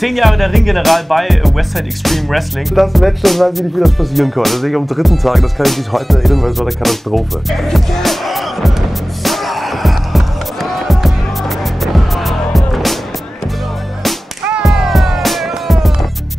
Zehn Jahre der Ringgeneral bei Westside Extreme Wrestling. Das Match, das weiß ich nicht, wie das passieren konnte. Das sehe ich am dritten Tag, das kann ich bis heute erinnern, weil es war eine Katastrophe.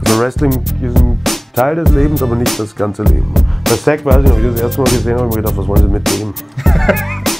Also Wrestling ist ein Teil des Lebens, aber nicht das ganze Leben. Bei Zack weiß ich noch, wie ich das erste Mal gesehen habe, habe ich mir gedacht, was wollen sie mit dem?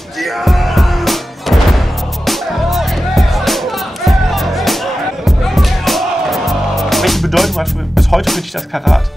Bedeutung hat für, bis heute für dich das Karat?